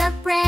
a brand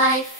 Life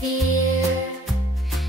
fear.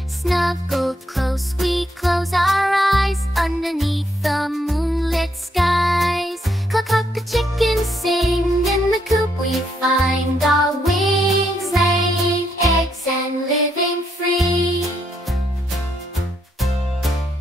Snuggle close, we close our eyes underneath the moonlit skies. Cluck, cluck, the chickens sing, in the coop we find our wings laying eggs and living free.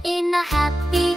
In a happy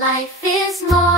Life is more.